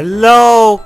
ฮัลโหล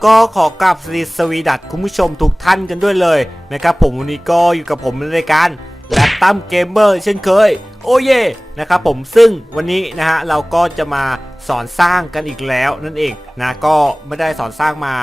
ก็ขอกลับสวีสวีดัตคุณผู้ชมทุกท่านกันด้วยเลยนะครับผมวันนี้ก็อยู่กับผมในรายการแลปตั้มเกมเมอร์เช่นเคย โอเย่นะครับผมซึ่งวันนี้นะฮะเราก็จะมาสอนสร้างกันอีกแล้วนั่นเองนะก็ไม่ได้สอนสร้างมา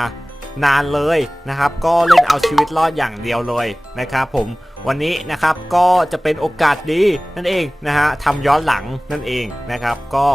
นานเลยนะครับ ก็เล่นเอาชีวิตรอดอย่างเดียวเลยนะครับผมวันนี้นะครับก็จะเป็นโอกาสดีนั่นเองนะฮะทำย้อนหลังนั่นเองนะครับ ก็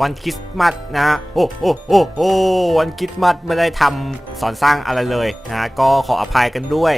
วันคริสต์มาสนะฮะโอ้โอ้โอ้โอ้วันคริสต์มาสไม่ได้ทำสอนสร้างอะไรเลยนะฮะก็ขออภัยกันด้วย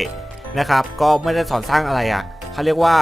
นะครับ ก็ไม่ได้สอนสร้างอะไรอะเขาเรียกว่า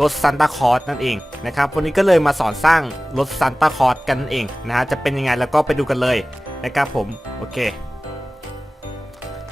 รถซันตาคอร์สนั่นเองนะครับวันนี้ก็เลยมาสอนสร้างรถซันตาคอร์สกันนั่นเองนะฮะจะเป็นยังไงแล้วก็ไปดูกันเลยนะครับผมโอเค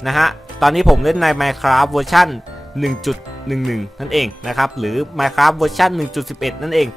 นะฮะ ตอนนี้ผมเล่นใน Minecraft เวอร์ชัน1.11 นั่นเองนะครับ หรือ Minecraft เวอร์ชัน1.11 นั่นเอง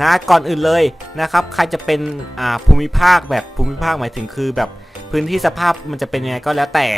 นะก่อนอื่นเลยนะครับ ใครจะเป็นอ่าภูมิภาคแบบภูมิภาคหมายถึงคือแบบพื้นที่สภาพมันจะเป็นยังไงก็แล้วแต่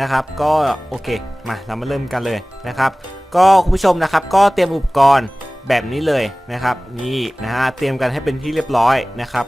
นะครับ ก็โอเคมาเรามาเริ่มกันเลยนะครับ ก็คุณผู้ชมนะครับก็เตรียมอุปกรณ์แบบนี้เลยนะครับนี่นะฮะเตรียมกันให้เป็นที่เรียบร้อยนะครับ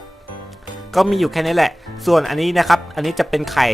ก็มีอยู่แค่นี้แหละ ส่วนอันนี้นะครับ อันนี้จะเป็นไข่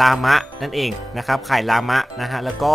ลามะนั่นเองนะครับไข่ลามะนะฮะแล้วก็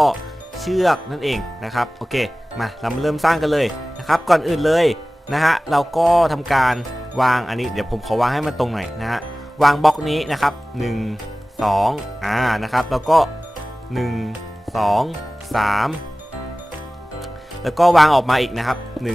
เชือกนั่นเองนะครับโอเคมาเรามาเริ่มสร้างกันเลยนะครับก่อนอื่นเลยนะฮะเราก็ทำการวางอันนี้เดี๋ยวผมขอวางให้มันตรงหน่อยนะฮะวางบล็อกนี้นะครับ 1 2อ่านะครับแล้วก็ 1 2 3 แล้วก็วางออกมาอีกนะครับ 1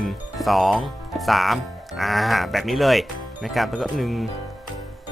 2 3อ่าแบบนี้เลยนะครับแล้วก็หนึ่ง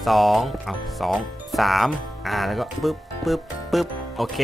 สองเอาสองสามอ่าแล้วก็ปึ๊บปึ๊บปึ๊บโอเค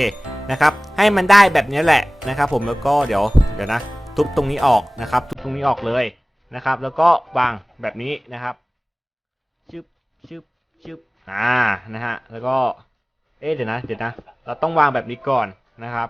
นะครับให้มันได้แบบนี้แหละนะครับ ผมแล้วก็เดี๋ยวเดี๋ยวนะ ทุบตรงนี้ออกนะครับ ทุบตรงนี้ออกเลยนะครับ แล้วก็วางแบบนี้นะครับชึบชึบชึบอ่านะฮะแล้วก็เอ๊ะเดี๋ยวนะเดี๋ยวนะ เราต้องวางแบบนี้ก่อนนะครับ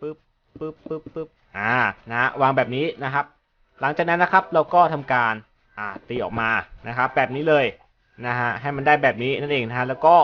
ปึ๊บปึ๊บปึ๊บปึ๊บอ่านะฮะวางแบบนี้นะครับ หลังจากนั้นนะครับเราก็ทำการอ่าตีออกมานะครับ แบบนี้เลย นะฮะให้มันได้แบบนี้นั่นเองนะฮะแล้วก็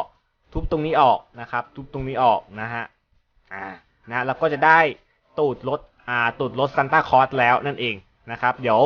ทุบตรงนี้ออกนะครับ ทุบตรงนี้ออกนะฮะอ่านะแล้วก็จะได้ตูดรถอ่าตูดรถซันต้าคอร์สแล้วนั่นเองนะครับ เดี๋ยว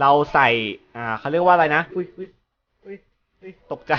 เราใส่อ่าเขาเรียกว่าอะไรนะอุ้ยอุ้ยอุ้ยอุ้ยตกใจ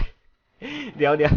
เดี๋ยวเดี๋ยว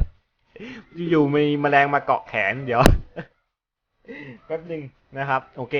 อยู่มีแมลงมาเกาะแขนเดี๋ยวแป๊บหนึ่งนะครับ โอเค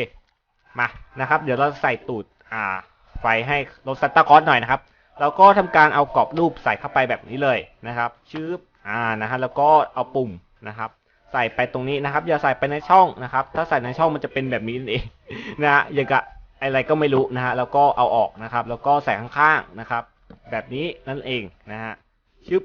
มานะครับ เดี๋ยวเราใส่ตูดอ่า ไฟให้รถซันตาคอร์สหน่อยนะครับ เราก็ทำการเอากรอบรูปใส่เข้าไปแบบนี้เลยนะครับชืบอ่านะฮะแล้วก็เอาปุ่มนะครับ ใส่ไปตรงนี้นะครับ อย่าใส่ไปในช่องนะครับ ถ้าใส่ในช่องมันจะเป็นแบบนี้นั่นเองนะฮะอย่างกับอะไรก็ไม่รู้นะฮะแล้วก็เอาออกนะครับ แล้วก็ใส่ข้างๆนะครับ แบบนี้นั่นเองนะฮะชึบ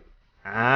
อ่า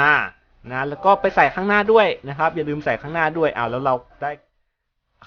นะแล้วก็ไปใส่ข้างหน้าด้วยนะครับ อย่าลืมใส่ข้างหน้าด้วยอ้าวแล้วเราได้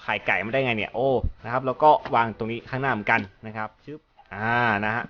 ไข่ไก่มาได้ไงเนี่ยโอ้นะครับ แล้วก็วางตรงนี้ข้างหน้าเหมือนกันนะครับชึบอ่านะฮะ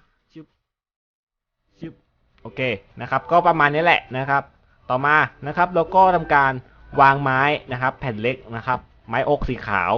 อเคนะครับ ก็ประมาณนี้แหละนะครับ ต่อมานะครับเราก็ทำการวางไม้นะครับ แผ่นเล็กนะครับ ไม้อกสีขาว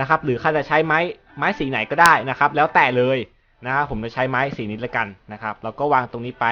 นะครับ หรือใครจะใช้ไม้ไม้สีไหนก็ได้นะครับ แล้วแต่เลยนะครับผมจะใช้ไม้สีนี้ละกันนะครับแล้วก็วางตรงนี้ไป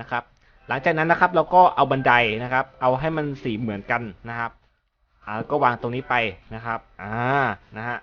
นะครับ หลังจากนั้นนะครับเราก็เอาบันไดนะครับ เอาให้มันสีเหมือนกันนะครับอ่าแล้วก็วางตรงนี้ไปนะครับอ่านะฮะ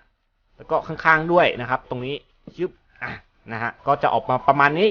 แล้วก็ข้างๆด้วยนะครับ ตรงนี้ชึบอะนะฮะก็จะออกมาประมาณนี้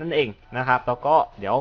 นั่นเองนะครับ แล้วก็เดี๋ยว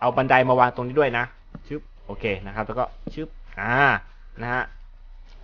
เอาบันไดมาวางตรงนี้ด้วยนะชึบโอเคนะครับ แล้วก็ชึบอ่านะฮะ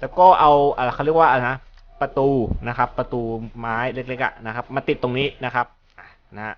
แล้วก็เอาอะไรเขาเรียกว่าอะไรนะประตูนะครับ ประตูไม้เล็กๆอะนะครับ มาติดตรงนี้นะครับะนะฮะ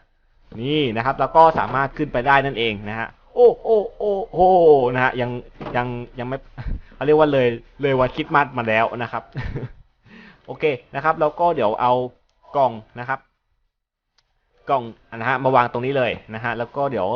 นี่นะครับ แล้วก็สามารถขึ้นไปได้นั่นเองนะฮะโอ้โอ้โอ้โอ้นะฮะยังยังยังไม่เขาเรียกว่าเลยเลยวันคิดมัดมาแล้วนะครับ โอเคนะครับ แล้วก็เดี๋ยวเอากล่องนะครับ กล่องนะฮะมาวางตรงนี้เลยนะฮะแล้วก็เดี๋ยว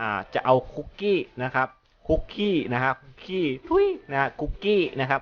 อ่าจะเอาคุกกี้นะครับคุกกี้นะฮะคุกกี้ทุยนะฮะคุกกี้นะครับ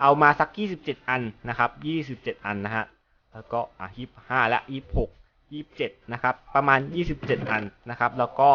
เอามาสัก 27 อันนะครับ 27 อันนะฮะแล้วก็อะ25และ26 27นะครับ ประมาณ 27 อันนะครับ แล้วก็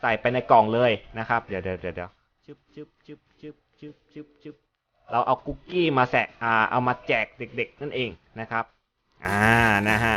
ใส่ไปในกล่องเลยนะครับเดี๋ยวเดี๋ยวเดี๋ยวเดี๋ยวชึบชึบชึบชึบชึบชึบชึบเราเอาคุกกี้มาแสะอ่าเอามาแจกเด็ก ๆ นั่นเองนะครับ อ่านะฮะ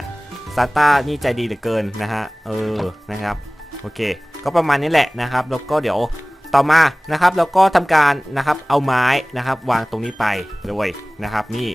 ซาต้านี่ใจดีเหลือเกินนะฮะเออนะครับโอเค ก็ประมาณนี้แหละนะครับ แล้วก็เดี๋ยวต่อมานะครับแล้วก็ทำการนะครับเอาไม้นะครับ วางตรงนี้ไปเลยนะครับนี่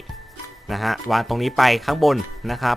นะฮะวางตรงนี้ไปข้างบนนะครับ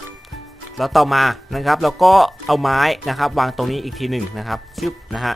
แล้วต่อมานะครับแล้วก็เอาไม้นะครับวางตรงนี้อีกทีหนึ่งนะครับชึบนะฮะ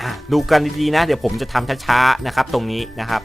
อะดูกันดีๆนะ เดี๋ยวผมจะทำช้าๆนะครับ ตรงนี้นะครับ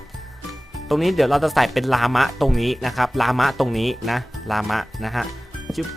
ตรงนี้เดี๋ยวเราจะใส่เป็นลามะตรงนี้นะครับลามะตรงนี้นะลามะนะฮะจึ๊บ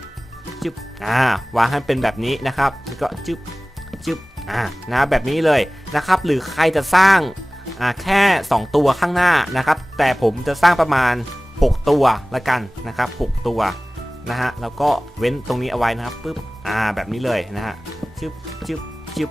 จึ๊บอ่าวางให้เป็นแบบนี้นะครับแล้วก็จึ๊บจึ๊บอ่านะแบบนี้เลยนะครับ หรือใครจะสร้างอ่าแค่ 2 ตัวข้างหน้านะครับ แต่ผมจะสร้างประมาณ 6 ตัวละกันนะครับ 6 ตัวนะฮะแล้วก็เว้นตรงนี้เอาไว้นะครับปึ๊บอ่าแบบนี้เลยนะฮะจึ๊บจึ๊บจึ๊บ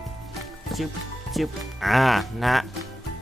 จึ๊บจึ๊บอ่านะฮะ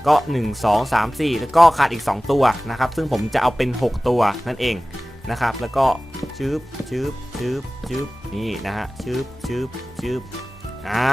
ก็ 1 2 3 4 แล้วก็ขาดอีก 2 ตัวนะครับ ซึ่งผมจะเอาเป็น 6 ตัวนั่นเองนะครับ แล้วก็ชืบชืบชืบชืบนี่นะฮะชืบชืบชืบอ่า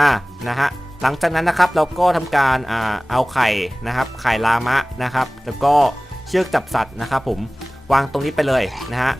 นะฮะหลังจากนั้นนะครับเราก็ทำการอ่าเอาไข่นะครับไข่ลามะนะครับ แล้วก็เชือกจับสัตว์นะครับ ผมวางตรงนี้ไปเลยนะฮะ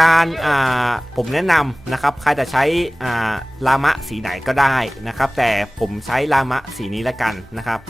การอ่าผมแนะนำนะครับใครจะใช้อ่าลามะสีไหนก็ได้นะครับ แต่ผมใช้ลามะสีนี้ละกันนะครับ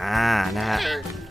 อ่านะฮะ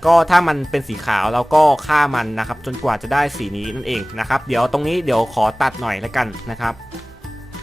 ก็ถ้ามันเป็นสีขาวเราก็ฆ่ามันนะครับ จนกว่าจะได้สีนี้นั่นเองนะครับ เดี๋ยวตรงนี้เดี๋ยวขอตัดหน่อยแล้วกันนะครับ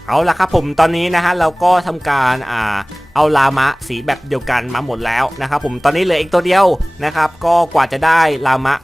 เอาละครับผมตอนนี้นะฮะเราก็ทำการอ่าเอาลามะสีแบบเดียวกันมาหมดแล้วนะครับ ผมตอนนี้เหลืออีกตัวเดียวนะครับ ก็กว่าจะได้ลามะ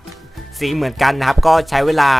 สีเหมือนกันนะครับ ก็ใช้เวลา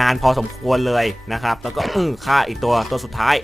นานพอสมควรเลยนะครับ แล้วก็อือฆ่าอีกตัวตัวสุดท้าย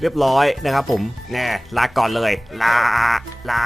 เรียบร้อยนะครับผมแน่ลาก่อนเลย ลา ลา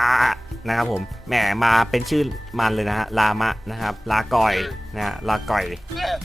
นะครับผมแหมมาเป็นชื่อมันเลยนะฮะลามะนะครับ ลาก่อยนะฮะลาก่อย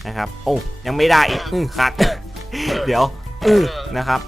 นะครับ โอ้ยังไม่ได้อีกอือขาดเดี๋ยวอือนะครับ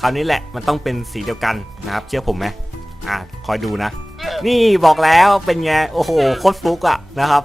คราวนี้แหละมันต้องเป็นสีเดียวกันนะครับ เชื่อผมไหมอ่าคอยดูนะ นี่บอกแล้วเป็นไงโอ้โหโคตรฟุกอะนะครับ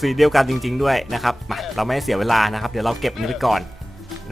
สีเดียวกันจริง ๆ ด้วยนะครับมาเราไม่ให้เสียเวลานะครับ เดี๋ยวเราเก็บนี้ไปก่อน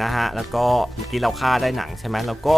นะฮะแล้วก็เมื่อกี้เราฆ่าได้หนังใช่ไหมแล้วก็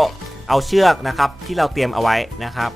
เอาเชือกนะครับที่เราเตรียมเอาไว้นะครับ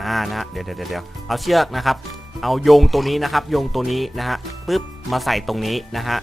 อ่านะฮะเดี๋ยวเดี๋ยวเดี๋ยวเอาเชือกนะครับ เอาโยงตัวนี้นะครับโยงตัวนี้นะฮะปึ๊บมาใส่ตรงนี้นะฮะ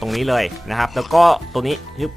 ตรงนี้เลยนะครับ แล้วก็ตัวนี้ยึบ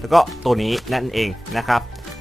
แล้วก็ตัวนี้นั่นเองนะครับ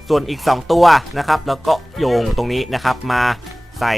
ส่วนอีก 2 ตัวนะครับ แล้วก็โยงตรงนี้นะครับ มาใส่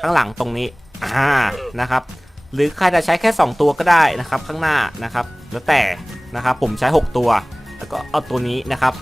ข้างหลังตรงนี้อ่านะครับ หรือใครจะใช้แค่ 2 ตัวก็ได้นะครับ ข้างหน้านะครับ แล้วแต่นะครับ ผมใช้ 6 ตัว แล้วก็เอาตัวนี้นะครับ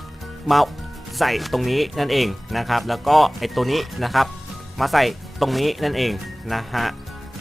มาใส่ตรงนี้นั่นเองนะครับ แล้วก็ไอ้ตัวนี้นะครับ มาใส่ตรงนี้นั่นเองนะฮะ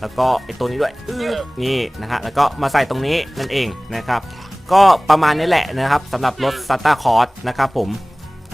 แล้วก็ไอตัวนี้ด้วยนี่นะฮะแล้วก็มาใส่ตรงนี้นั่นเองนะครับ ก็ประมาณนี้แหละนะครับสำหรับรถซัตตาคอร์สนะครับผม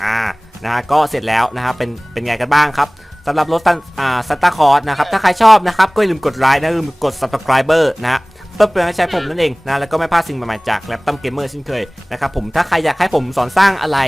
อ่านะฮะก็เสร็จแล้วนะครับเป็นเป็นไงกันบ้างครับสำหรับรถอ่าซัตตาคอร์สนะครับ ถ้าใครชอบนะครับ ก็อย่าลืมกดไลค์นะอย่าลืมกด subscriber นะฮะ เพื่อเป็นกำลังใจให้ผมนั่นเองนะแล้วก็ไม่พลาดสิ่งใหม่ๆจากแล็ปตัมเกมเมอร์เช่นเคยนะครับผมถ้าใครอยากให้ผมสอนสร้างอะไร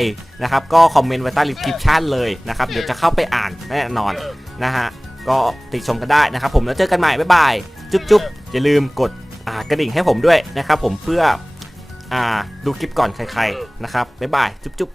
นะครับก็คอมเมนต์ไว้ใต้ลิคลิปชั่นเลยนะครับเดี๋ยวจะเข้าไปอ่านแน่นอนนะฮะก็ติชมกันได้นะครับผมแล้วเจอกันใหม่บ๊ายบายจุ๊บจุ๊บอย่าลืมกดกระดิ่งให้ผมด้วยนะครับผมเพื่ออดูคลิปก่อนใครๆนะครับบ๊ายบายจุ๊บจุ๊บ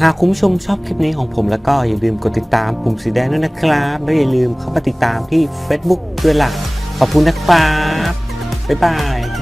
หากคุณผู้ชมชอบคลิปนี้ของผมแล้วก็อย่าลืมกดติดตามปุ่มสีแดงด้วยนะครับ แล้วอย่าลืมเข้ามาติดตามที่ Facebook ด้วยล่ะ ขอบคุณนะครับ บ๊ายบาย